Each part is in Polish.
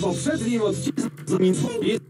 W poprzednim odcinku jest...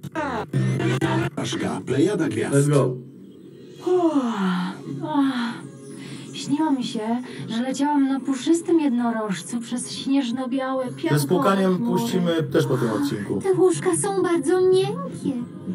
Aszka, plejada Let's gwiazd. go. Śniło mi się, że leciałam na puszystym jednorożcu przez śnieżno-białe piankowe Ze spukaniem puścimy też po tym odcinku. Te łóżka są bardzo miękkie.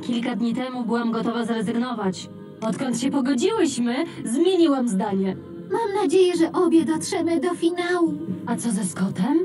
Kilka dni temu byłam gotowa zrezygnować. Odkąd się pogodziłyśmy, zmieniłam zdanie. Mam nadzieję, że obie dotrzemy do finału. A co ze Scottem?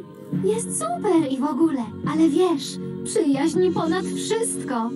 Jest super i w ogóle, ale wiesz, przyjaźń ponad wszystko.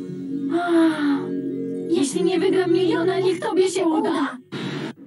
Jeśli nie wygram miliona, niech tobie się uda.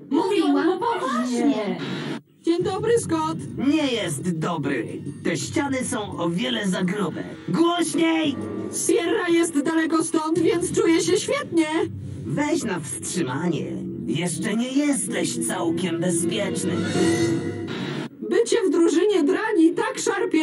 Mówiłam poważnie. Dzień dobry, Scott. Nie jest dobry. Te ściany są o wiele za grube. Głośniej! Sierra jest daleko stąd, więc czuję się świetnie. Weź na wstrzymanie. Jeszcze nie jesteś całkiem bezpieczny.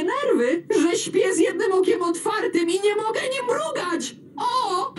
Nerwy, że śpię z jednym okiem otwartym i nie mogę nim mrugać. O!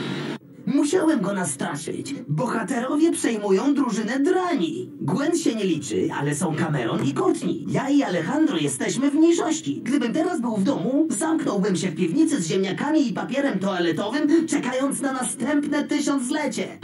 Musiałem go nastraszyć. Bohaterowie przejmują drużynę drani. Gwen się nie liczy, ale są Cameron i Courtney. Ja i Alejandro jesteśmy w mniejszości. Gdybym teraz był w domu, zamknąłbym się w piwnicy z ziemniakami i papierem toaletowym, czekając na następne tysiąclecie.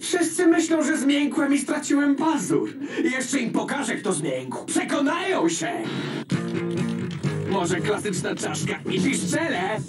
Wszyscy myślą, że zmiękłem i straciłem pazur. Jeszcze im pokażę, kto zmiękł. Przekonają się! Może klasyczna czaszka i piszczele?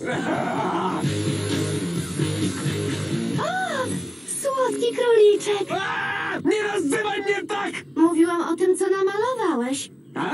Słodki króliczek. A, Nie nazywaj mnie tak! Mówiłam o tym, co namalowałeś. A?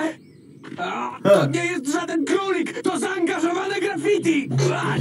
A, to nie jest żaden królik, to zaangażowane graffiti! A,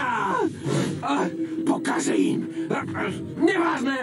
a, a, Pokażę im! Nieważne!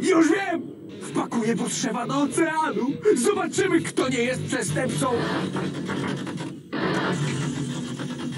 Już wiem! Wpakuję potrzeba do oceanu! Zobaczymy, kto nie jest przestępcą!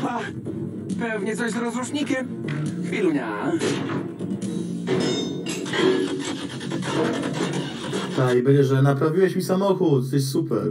A, pewnie coś z rozrusznikiem. Chwilunia. Tak, i będzie, że naprawiłeś mi samochód, jesteś super.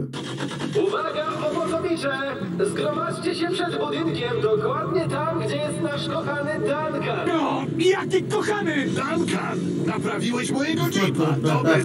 Uwaga, obozowicze! Zgromadźcie się przed budynkiem, dokładnie tam, gdzie jest nasz kochany Duncan. O, jaki kochany! Duncan, naprawiłeś mojego jeepa. Dobry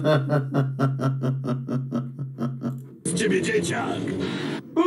z ciebie dzieciak.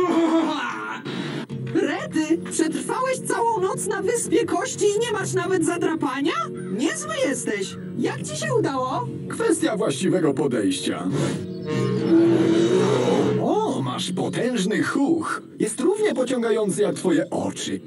Rety, przetrwałeś całą noc na wyspie kości i nie masz nawet zadrapania? Niezły jesteś. Jak ci się udało? Kwestia właściwego podejścia. O, masz potężny chuch. Jest równie pociągający jak twoje oczy.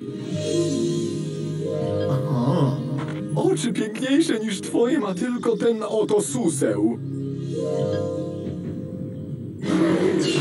Oczy piękniejsze niż twoje ma tylko ten oto suseł.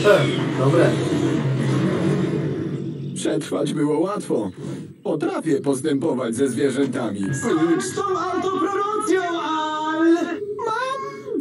e, dobre. Przetrwać było łatwo. Potrafię postępować ze zwierzętami. Z tą autopromocją,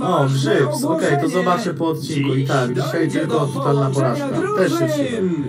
O, grzyb, okej, to ogłoszenie. zobaczę po odcinku i tak, dzisiaj tylko totalna porażka. Też się wstrzymam.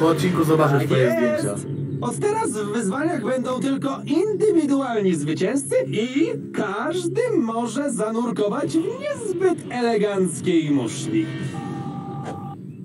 Po odcinku zobaczysz Tak twoje jest. zdjęcia. Od teraz w wyzwaniach będą tylko indywidualni zwycięzcy i każdy może zanurkować w niezbyt eleganckiej muszli.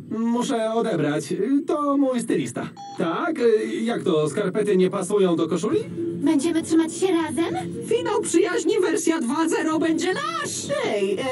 Muszę odebrać. To mój stylista. Tak? Jak to, skarpety nie pasują do koszuli? Będziemy trzymać się razem? Finał przyjaźni wersja 2.0 będzie nasz! Ej, e,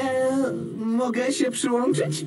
mogę się przyłączyć?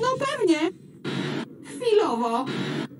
No pewnie. Chwilowo.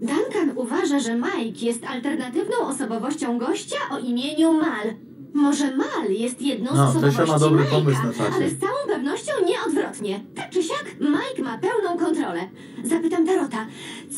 Duncan uważa, że Mike jest alternatywną osobowością gościa o imieniu Mal. Może Mal jest jedną z No, osobowości ma dobry Mike'a, pomysł na czacie. ale z całą pewnością nie odwrotnie. Tak czy siak, Mike ma pełną kontrolę. Zapytam Tarota,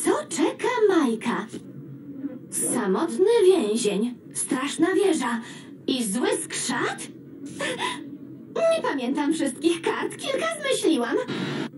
co czeka Majka? Samotny więzień, straszna wieża i zły skrzat? Nie pamiętam wszystkich kart, kilka zmyśliłam.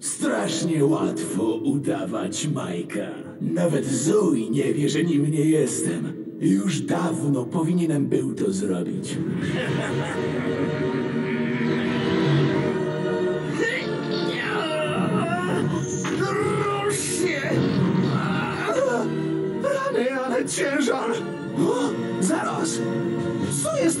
Strasznie łatwo udawać Majka. Nawet Zoe nie wie, że nim nie jestem. Już dawno powinienem był to zrobić.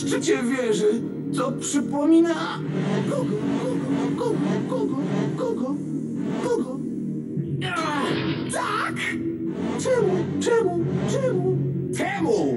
Szczycie wieży? To przypomina... Kogo? Kogo? Kogo? Kogo? Kogo? A, Tak! Czemu? Czemu? Czemu? Czemu?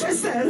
Chester!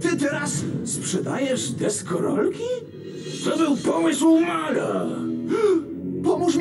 Ty teraz sprzedajesz deskorolki? To był pomysł Mala.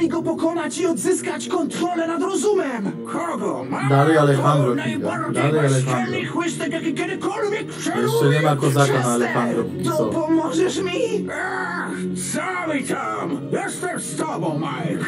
Mi go pokonać i odzyskać kontrolę nad rozumem! Kogo? Dalej Alejandro Kinga. Dalej Alejandro. chłystek, jaki kiedykolwiek Jeszcze nie ma kozaka na Alejandro póki To co. pomożesz mi? Ach, co mi tam? Jestem z tobą, Mike.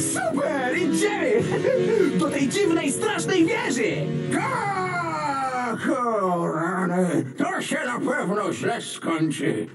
Super! Idziemy! Do tej dziwnej, strasznej wieży! Tak, o rany, to się na pewno źle skończy.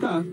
Tak.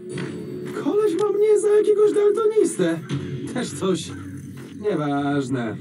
Koleś ma mnie za jakiegoś daltonistę. Też coś. Nieważne.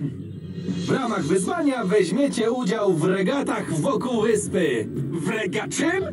W ramach wyzwania weźmiecie udział w regatach wokół wyspy. W rega czym?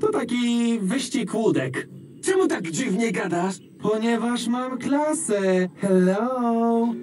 To taki wyścig łódek. Czemu tak dziwnie gadasz? Ponieważ mam klasę. Hello.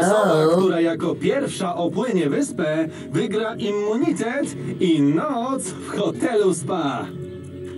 Osoba, która jako pierwsza opłynie wyspę, wygra immunitet i noc w hotelu spa.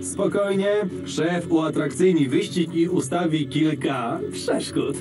Spokojnie, szef uatrakcyjni wyścig i ustawi kilka przeszkód.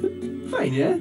Fajnie.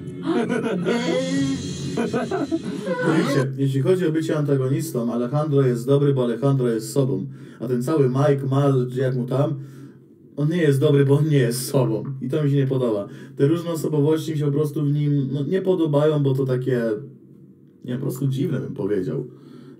Widzicie, jeśli chodzi o bycie antagonistą, Alejandro jest dobry, bo Alejandro jest sobą. A ten cały Mike, Mal, czy jak mu tam, on nie jest dobry, bo on nie jest sobą. I to mi się nie podoba. Te różne osobowości mi się po prostu w nim no, nie podobają, bo to takie, nie po prostu dziwne bym powiedział.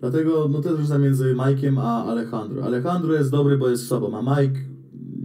Dlatego, no to jest różnica między Mike'iem a Alejandro. Alejandro jest dobry, bo jest sobą, a Mike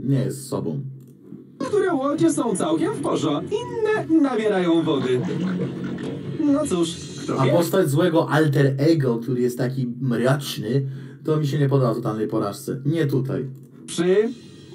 nie jest sobą. Niektóre łodzie są całkiem w porządku, inne nabierają wody. No cóż, kto A wie? postać złego alter ego, który jest taki mroczny, to mi się nie podoba w totalnej porażce. Nie tutaj. Przy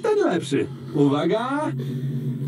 ten lepszy. Uwaga!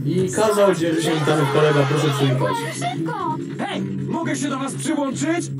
I kazał się witamy w kolega, proszę przywitać. Szybko! Hej, mogę się do was przyłączyć?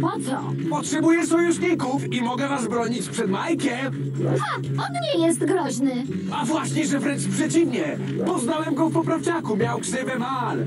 Po co? Potrzebuję sojuszników i mogę was bronić przed Majkiem. Ha! On nie jest groźny! A właśnie, że wręcz przeciwnie. Poznałem go w poprawczaku, miał ksywę mal.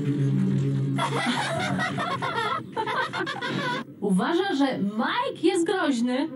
Uważa, że Mike jest groźny?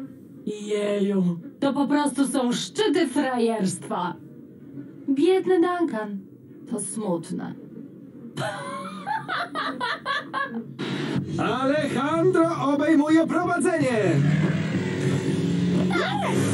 Jeju. To po prostu są szczyty frajerstwa. Biedny Duncan. To smutne. Alejandro obejmuje prowadzenie!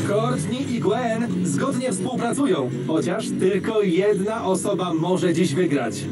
Courtney i Gwen zgodnie współpracują, chociaż tylko jedna osoba może dziś wygrać.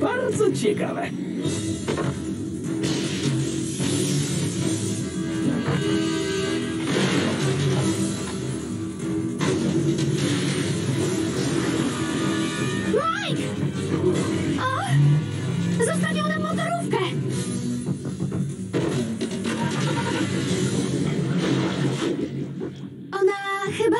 Bardzo ciekawe.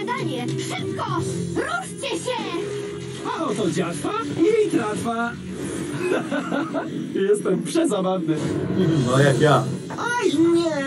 Gadanie. Szybko! Ruszcie się! A oto dziatwa i tratwa. Jestem przezabawny. No jak ja. Aj, nie!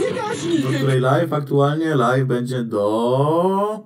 Nie gaśnij Do której live aktualnie live będzie do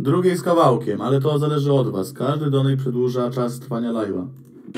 drugiej z kawałkiem, ale to zależy od was. Każdy donej przedłuża czas trwania live'a.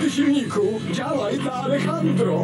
Silniku! Działaj dla Alejandro!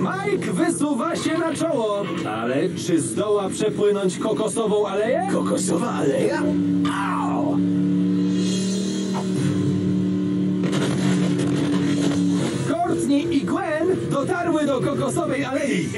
Mike wysuwa się na czoło, ale czy zdoła przepłynąć kokosową aleję? Kokosowa aleja? Au! Courtney i Gwen dotarły do kokosowej alei.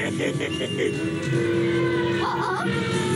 O, o!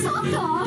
Co to?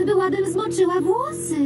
Gwen byłabym zmoczyła włosy.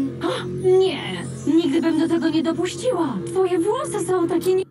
Nie, nigdy bym do tego nie dopuściła. Twoje włosy są takie nie...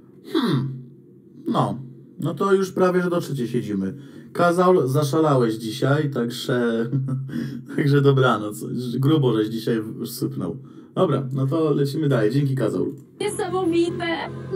No, no to już prawie, że do trzeciej siedzimy. Kazał, zaszalałeś dzisiaj, także, także dobranoc. Grubo, żeś dzisiaj już sypnął. Dobra, no to lecimy dalej. Dzięki, Kazał. niesamowite.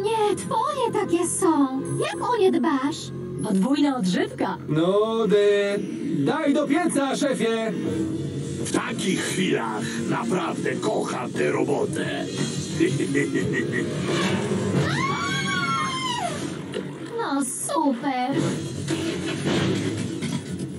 Nie, twoje takie są. Jak o nie dbasz? Podwójna odżywka. Nudy. Daj do pieca, szefie. W takich chwilach naprawdę kocham tę robotę. No super.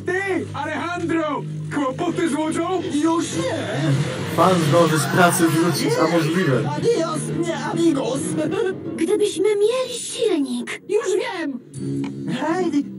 Ty, Alejandro! Kłopoty z łodzią? Już nie! Pan zdąży z pracy wrócić, a możliwe. Adios, nie amigos! Gdybyśmy mieli silnik. Już wiem. Hej!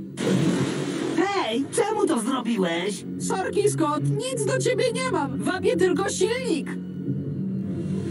Zrobiłeś? Sorki, Scott, nic do ciebie nie mam. Wabię tylko silnik.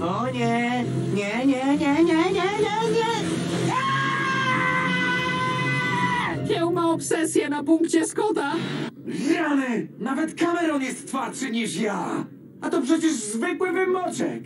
O nie, nie, nie, nie, nie, nie, nie, nie. Kieł ma obsesję na punkcie Scotta. Rany! Nawet Cameron jest twardszy niż ja! A to przecież zwykły wymoczek!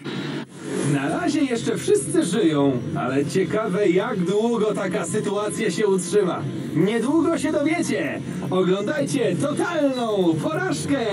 Na razie jeszcze wszyscy żyją, ale ciekawe jak długo taka sytuacja się utrzyma. Niedługo się dowiecie. Oglądajcie totalną porażkę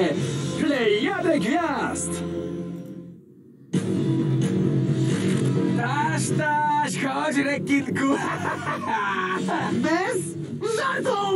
Plejadę Gwiazd. Taś, taś, chodź rekinku! Bez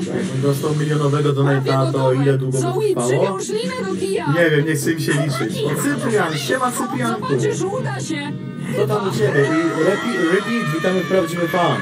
Jakbym dostał milionowego donata, to ile długo by Zoe, trwało? przywiąż linę do kija. Nie wiem, nie chcę mi się liczyć. O, Cyprian, siema Cyprianku. Zobaczysz, uda się. Co tam u ciebie? I Repeat, witamy w prawdziwy fan.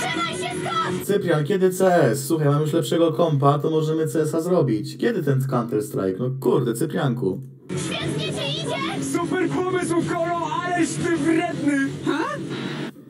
Trzymaj się! Cyprian, kiedy CS? Słuchaj, mam już lepszego kompa, to możemy CS-a zrobić. Kiedy ten Counter Strike? No kurde, Cyprianku. Świetnie ci idzie! Super pomysł, Koro, ależ ty wredny! Ha?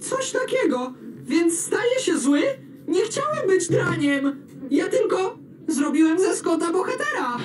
Coś takiego. Więc staje się zły? Nie chciałem być draniem. Ja tylko zrobiłem ze Scotta bohatera.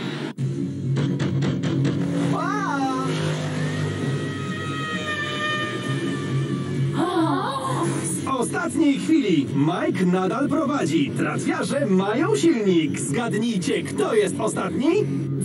W ostatniej chwili Mike nadal prowadzi. Tratwiarze mają silnik. Zgadnijcie, kto jest ostatni?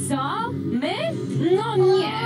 Co? My? No nie.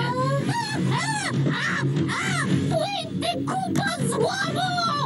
Płyń, ty kupa złomu!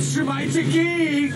Trzymajcie kij!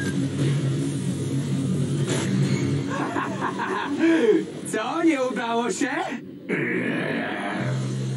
Co, nie udało się?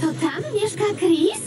To tam mieszka Chris?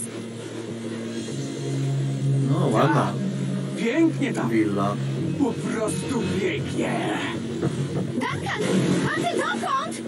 No, ładna Pięknie tam, willa. po prostu pięknie! Duncan, a ty dokąd?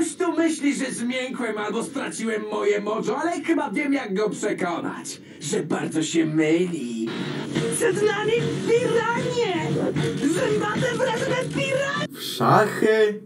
Ktoś tu myśli, że zmiękłem albo straciłem moje mojo, ale chyba wiem jak go przekonać, że bardzo się myli. Przed nami piranie! Zębate wredne piranie! W szachy?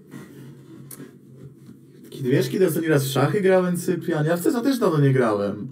Kiedy wiesz, kiedy ostatni raz w szachy grałem, Cyprian? Ja w CS też dawno nie grałem.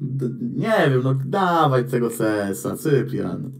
D nie wiem, no dawaj tego CS-a, Cyprian.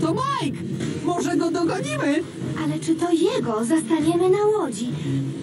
To Mike. Ale czy to jego zastaniemy na łodzi?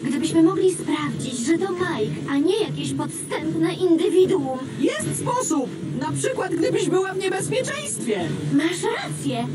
Gdybyśmy mogli sprawdzić, że to Mike, a nie jakieś podstępne indywiduum. Jest sposób. Na przykład, gdybyś była w niebezpieczeństwie. Masz rację.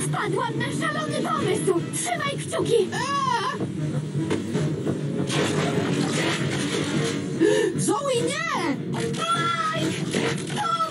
Wpadłam na szalony pomysł. Trzymaj kciuki. Zoe, nie! Mike!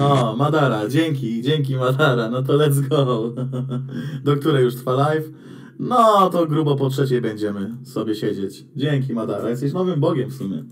O, Madara, dzięki, dzięki Madara, no to let's go. Do której już trwa live? No, to grubo po trzeciej będziemy sobie siedzieć. Dzięki Madara, jesteś nowym bogiem w sumie.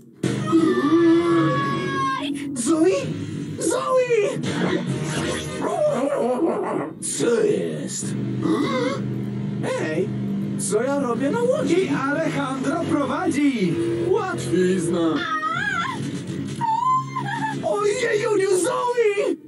Zoe? Zoe! Co jest? Ej, co ja robię na łodzi? Alejandro prowadzi. Łatwizna.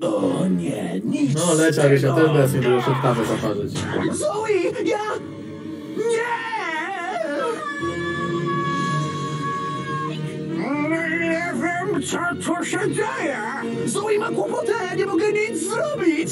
O nie, nic No, lecia, z wiesz, ja tego. też teraz nie było szeptamy zaparzyć. Zoe, ja... Nie! Nie wiem, co tu się dzieje! Zoe ma kłopotę, ja nie mogę nic zrobić!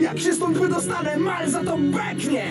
Jak się stąd wydostanę, mal za to beknie!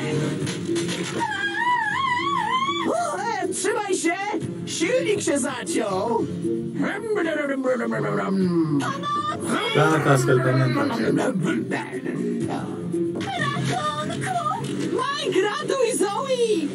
Trzymaj się! Silnik się zaciął! Tak, Kaskel, pamiętam cię. Mike, ratuj Zoe!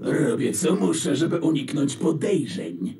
Robię co muszę, żeby uniknąć podejrzeń.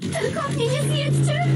Tylko mnie nie zjedźcie!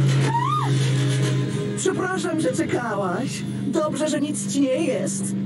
Przepraszam, że czekałaś. Dobrze, że nic ci nie jest.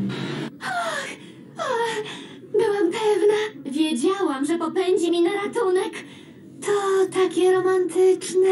Wiedziałam, że popędzi mi na ratunek. To takie romantyczne.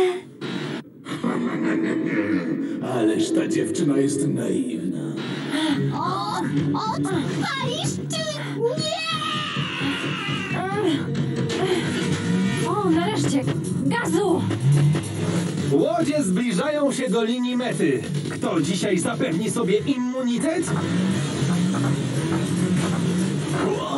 Ależ ta dziewczyna jest naiwna. O, odpalisz czy nie? O, nareszcie. Gazu! Łodzie zbliżają się do linii mety. Kto dzisiaj zapewni sobie immunitet?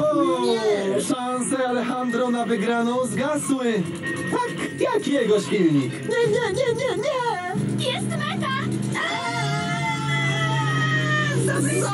O, szanse Alejandro na wygraną zgasły. Tak jak jego silnik. Nie, nie, nie, nie, nie! Jest meta! Za blisko!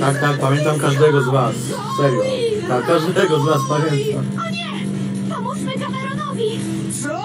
Tak, tak, pamiętam każdego z was. Serio. Tak, każdego z was pamiętam. O nie! Pomóżmy Cameronowi! Co?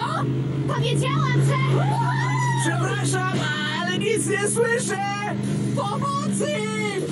Powiedziałam, że... Przepraszam, ale nic nie słyszę! Pomocy!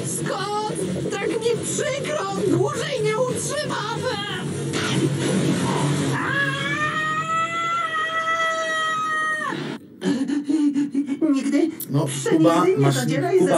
Skąd? Tak mi przykro! Dłużej nie utrzymam! Nigdy, No, Kuba, przenigdy nie masz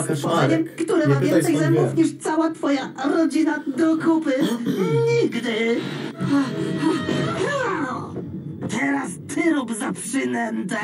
ze stworzeniem, które ma więcej zębów niż cała twoja rodzina do kupy. Nigdy! Teraz ty rób za przynętę!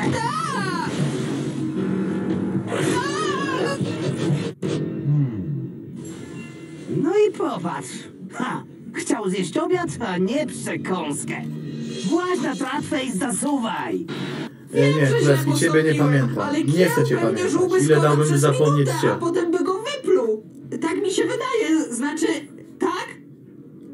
No i popatrz. Ha! Chciał zjeść obiad, a nie przekąskę. Właź na tratwę i zasuwaj. Nie, nie, się ciebie nie pamiętam. Nie chcę cię pamiętać. Ile dałbym zapomnieć cię.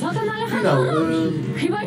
Co ten Finał. Robi? ym, Chyba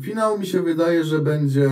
Finał mi się wydaje, że będzie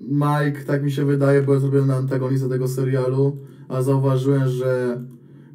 Mike, tak mi się wydaje, bo ja zrobiłem na antagonistę tego serialu, a zauważyłem, że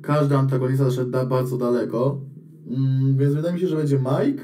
każdy antagonista zaszedł da bardzo daleko, mm, więc wydaje mi się, że będzie Mike.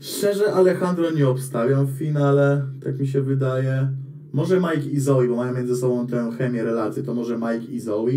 Szczerze Alejandro nie obstawiam w finale, tak mi się wydaje. Może Mike i Zoe, bo mają między sobą tę chemię relacji, to może Mike i Zoe.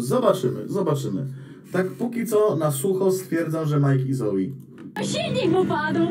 Zobaczymy, zobaczymy. Tak póki co na sucho stwierdzam, że Mike i Zoe. silnik mu padł.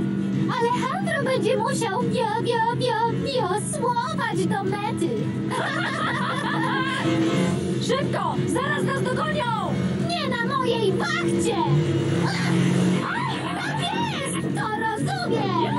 Alejandro będzie musiał bio, bio, bio, wiosłować do mety. Szybko! Zaraz nas dogonią! Nie na mojej wachcie! Tak jest! To rozumiem!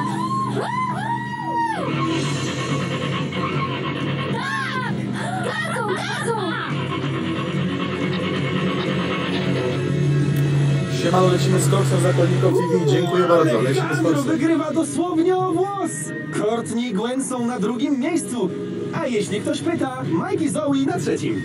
Siemano, lecimy z koksem zakonników TV. Dziękuję bardzo, lecimy z koksem. wygrywa dosłownie o włos! Courtney i Gwen są na drugim miejscu. A jeśli ktoś pyta, Mike i Zoe na trzecim.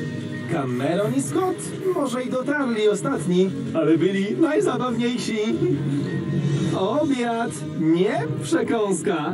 Cameron i Scott może i dotarli ostatni, ale byli najzabawniejsi. Obiad, nie przekąska.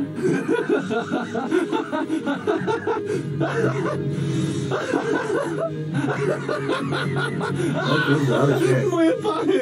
O kurde, ale śmiech. Moje pachy!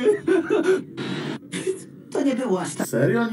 To nie było aż tak. Serio?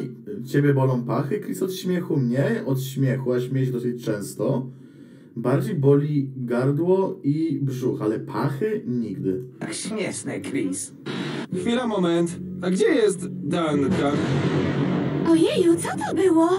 Ciebie bolą pachy, Chris, od śmiechu? Mnie od śmiechu, a śmieć dosyć często. Bardziej boli gardło i brzuch, ale pachy nigdy. Tak śmieszne, Chris. Chwila, moment. A gdzie jest Danka? Ojeju, co to było?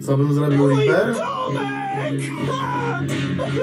Co bym zrobił, Reaper?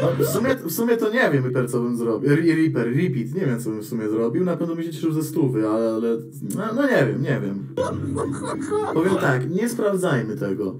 No, w, sumie, w sumie to nie wiem, Reaper, co bym zrobił. Re- Reaper, Repeat, nie wiem, co bym w sumie zrobił. Na pewno bym się cieszył ze stówy, ale... ale no, no nie wiem, nie wiem. Powiem tak, nie sprawdzajmy tego.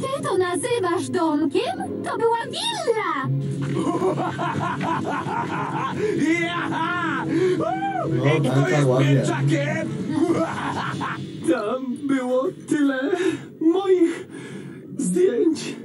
Ty to nazywasz domkiem? To była willa! No, Duncan, ładnie. Mięczakiem! Tam było tyle moich zdjęć.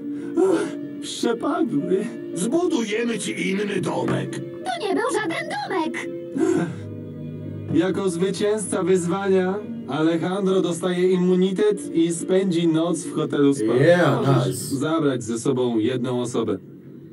Przepadły. Zbudujemy ci inny domek. To nie był żaden domek! Jako zwycięzca wyzwania Alejandro dostaje immunitet i spędzi noc w hotelu spa. Yeah, Możesz nice. zabrać ze sobą jedną osobę.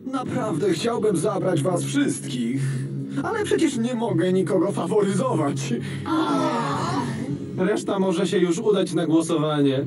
Naprawdę chciałbym zabrać was wszystkich, ale przecież nie mogę nikogo faworyzować. Reszta może się już udać na głosowanie.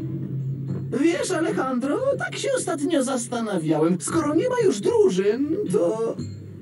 Wiesz, Alejandro, tak się ostatnio zastanawiałem. Skoro nie ma już drużyn, to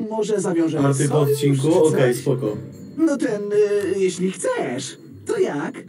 może zawiążemy Marty po sojusz, odcinku? Okej, coś? spoko. No ten, y, jeśli chcesz, to jak?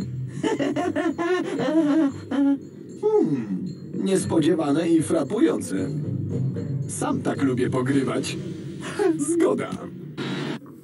hmm, niespodziewane i frapujące. Sam tak lubię pogrywać. Zgoda.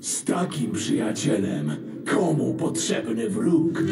Z takim przyjacielem komu potrzebny wróg?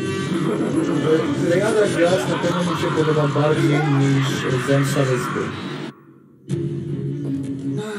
Rejada Gwiazd na pewno mi się podoba bardziej niż Zemsta Wyspy.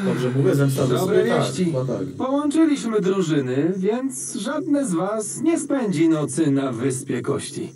Dobrze mówię, Zemsta Wyspy? Dobre tak, wieści. tak. Połączyliśmy drużyny, więc żadne z was nie spędzi nocy na Wyspie Kości.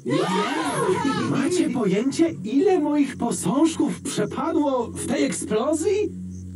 Macie pojęcie, ile moich posążków przepadło w tej eksplozji?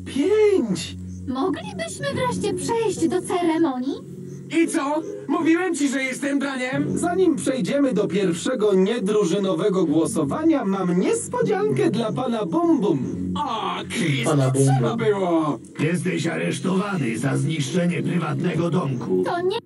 Pięć! Moglibyśmy wreszcie przejść do ceremonii? I co? Mówiłem ci, że jestem draniem? Zanim przejdziemy do pierwszego niedrużynowego głosowania, mam niespodziankę dla pana Bum Bum. O, Chris, Pana to Bumbo. trzeba było! Jesteś aresztowany za zniszczenie prywatnego domku. To nie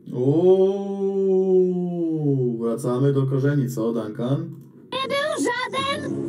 Uuu, wracamy do korzeni, co, Duncan? był żaden...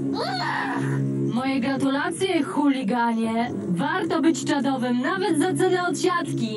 Moje gratulacje, chuliganie. Warto być czadowym, nawet za cenę odsiadki.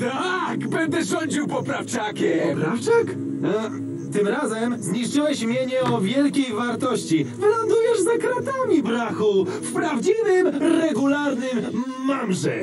Tak, będę rządził poprawczakiem! Poprawczak? E, tym razem zniszczyłeś mienie o wielkiej wartości. Wylądujesz za kratami, brachu! W prawdziwym, regularnym mamrze.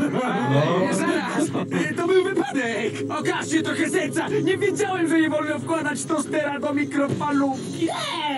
Ej, Zaraz! To był wypadek! Okażcie trochę serca! Nie wiedziałem, że nie wolno wkładać tostera do mikrofalówki!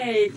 Ej!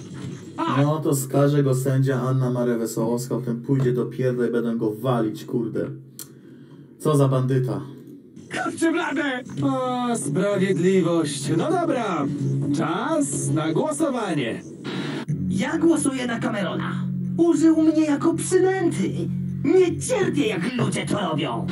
No to skaże go sędzia Anna Maria Wesołowska, potem pójdzie do pierdla i będą go walić, kurde. Co za bandyta. Kurczę blade! O, sprawiedliwość. No dobra, czas na głosowanie. Ja głosuję na Camerona. Użył mnie jako przynęty. Nie cierpię, jak ludzie to robią.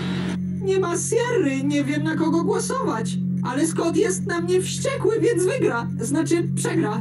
Nie ma Sierry, nie wiem na kogo głosować. Ale Scott jest na mnie wściekły, więc wygra. Znaczy, przegra.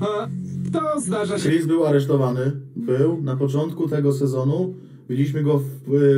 A, to zdarza się Chris był aresztowany, był na początku tego sezonu, widzieliśmy go w,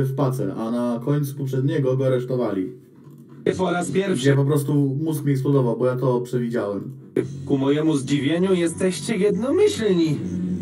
w pace, a na końcu poprzedniego go aresztowali. po raz pierwszy. po prostu mózg mi eksplodował, bo ja to przewidziałem. Ku mojemu zdziwieniu jesteście jednomyślni.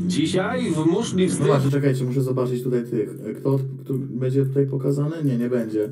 Dzisiaj w muszli No właśnie, czekajcie, muszę zobaczyć tutaj tych. Kto, kto będzie tutaj pokazany? Nie, nie będzie.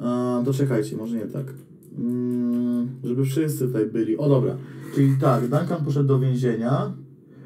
A, to czekajcie, może nie tak. Mm, żeby wszyscy tutaj byli. O dobra, czyli tak, Duncan poszedł do więzienia,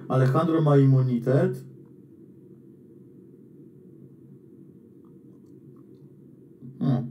Alejandro ma immunitet. Hmm.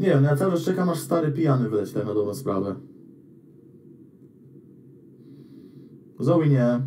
Nie wiem, ja cały czas czekam aż stary pijany wyleci tak na dobrą sprawę. Zoe nie.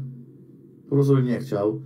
Po prostu nie chciał.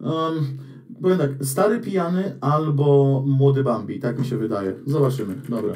Um, powiem tak, stary pijany albo młody Bambi, tak mi się wydaje. Zobaczymy, dobra.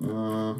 Eee,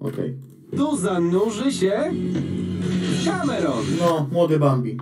Okej. Tu zanurzy się Cameron. No, młody Bambi.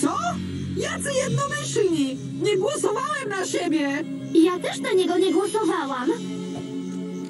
Co? Jacy jednomyślni! Nie głosowałem na siebie! Ja też na niego nie głosowałam.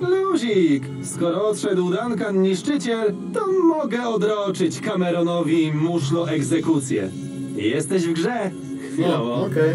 Luzik, skoro odszedł Duncan niszczyciel, to mogę odroczyć Cameronowi muszlo egzekucję. Jesteś w grze. No, Chwilowo. okej.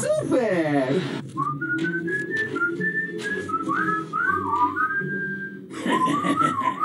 Super!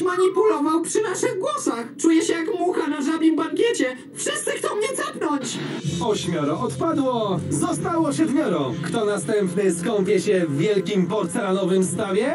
Ktoś manipulował przy naszych głosach. Czuję się jak mucha na żabim bankiecie. Wszyscy chcą mnie capnąć! Ośmioro odpadło, zostało siedmioro. Kto następny skąpie się w wielkim porcelanowym stawie?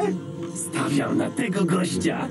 Stawiam na tego gościa.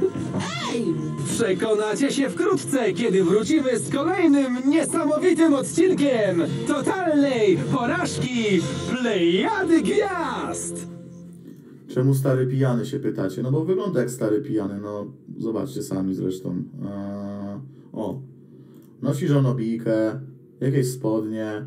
Ej! Przekonacie się wkrótce, kiedy wrócimy z kolejnym niesamowitym odcinkiem totalnej porażki Plejady Gwiazd! Czemu stary pijany się pytacie? No bo wygląda jak stary pijany, no zobaczcie sami zresztą. Eee, o, nosi żonobijkę, jakieś spodnie.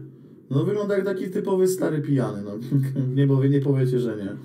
No wygląda jak taki typowy stary pijany, no nie, powie, nie powiecie, że nie.